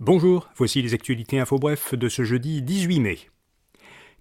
Bonjour, voici les actualités info bref de ce jeudi 18 mai.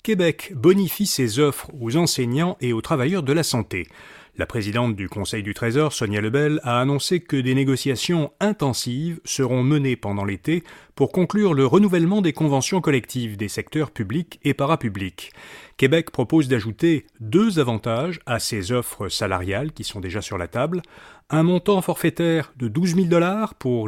Québec bonifie ses offres aux enseignants et aux travailleurs de la santé. La présidente du Conseil du Trésor, Sonia Lebel, a annoncé que des négociations intensives seront menées pendant l'été pour conclure le renouvellement des conventions collectives des secteurs publics et parapublics. Québec propose d'ajouter deux avantages à ces offres salariales qui sont déjà sur la table. Un montant forfaitaire de 12 000 dollars pour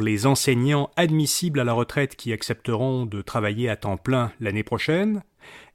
les enseignants admissibles à la retraite qui accepteront de travailler à temps plein l'année prochaine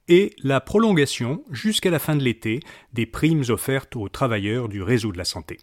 et la prolongation jusqu'à la fin de l'été des primes offertes aux travailleurs du réseau de la santé.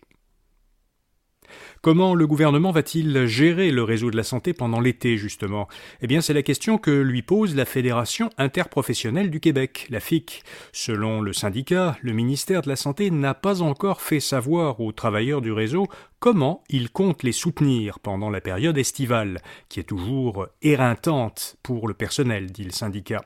Comment le gouvernement va-t-il gérer le réseau de la santé pendant l'été, justement? Eh bien, c'est la question que lui pose la Fédération interprofessionnelle du Québec, la FIC. Selon le syndicat, le ministère de la Santé n'a pas encore fait savoir aux travailleurs du réseau comment il compte les soutenir pendant la période estivale, qui est toujours éreintante pour le personnel, dit le syndicat.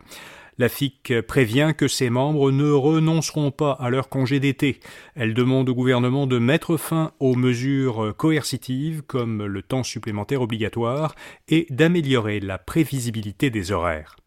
La FIC prévient que ses membres ne renonceront pas à leur congé d'été. Elle demande au gouvernement de mettre fin aux mesures coercitives comme le temps supplémentaire obligatoire et d'améliorer la prévisibilité des horaires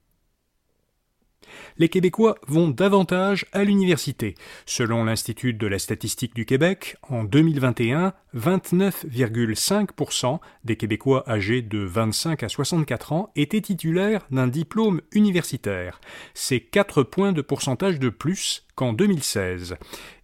les Québécois vont davantage à l'université. Selon l'Institut de la statistique du Québec, en 2021, 29,5% des Québécois âgés de 25 à 64 ans étaient titulaires d'un diplôme universitaire. C'est 4 points de pourcentage de plus qu'en 2016.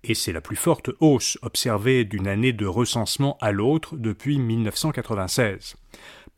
Et c'est la plus forte hausse observée d'une année de recensement à l'autre depuis 1996.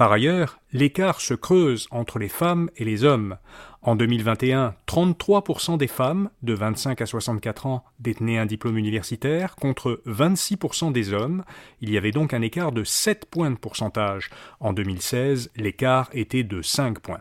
Par ailleurs, l'écart se creuse entre les femmes et les hommes. En 2021, 33% des femmes de 25 à 64 ans détenaient un diplôme universitaire contre 26% des hommes. Il y avait donc un écart de 7 points de pourcentage. En 2016, l'écart était de 5 points.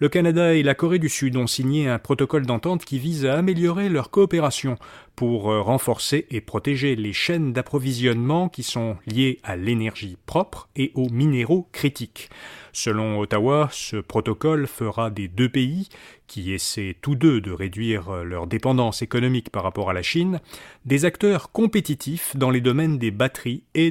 Le Canada et la Corée du Sud ont signé un protocole d'entente qui vise à améliorer leur coopération pour euh, renforcer et protéger les chaînes d'approvisionnement qui sont liées à l'énergie propre et aux minéraux critiques. Selon Ottawa, ce protocole fera des deux pays, qui essaient tous deux de réduire euh, leur dépendance économique par rapport à la Chine, des acteurs compétitifs dans les domaines des batteries et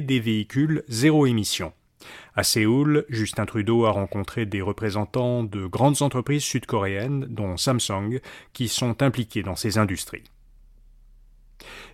des véhicules zéro émission. À Séoul, Justin Trudeau a rencontré des représentants de grandes entreprises sud-coréennes, dont Samsung, qui sont impliqués dans ces industries.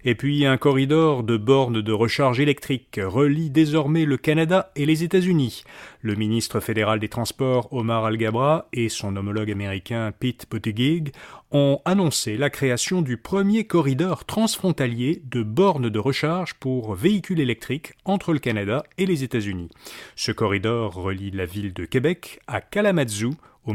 Et puis un corridor de bornes de recharge électrique relie désormais le Canada et les États-Unis. Le ministre fédéral des Transports Omar Al-Gabra et son homologue américain Pete Buttigieg ont annoncé la création du premier corridor transfrontalier de bornes de recharge pour véhicules électriques entre le Canada et les États-Unis. Ce corridor relie la ville de Québec à Kalamazoo au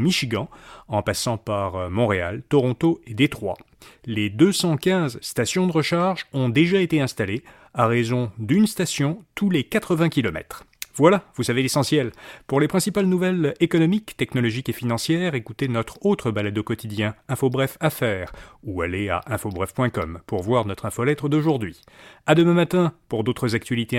Michigan, en passant par euh, Montréal, Toronto et Détroit. Les 215 stations de recharge ont déjà été installées, à raison d'une station tous les 80 km. Voilà, vous savez l'essentiel. Pour les principales nouvelles économiques, technologiques et financières, écoutez notre autre balado quotidien, InfoBref Affaires, ou allez à infobref.com pour voir notre infolettre d'aujourd'hui. À demain matin pour d'autres actualités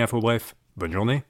InfoBref. Bonne journée.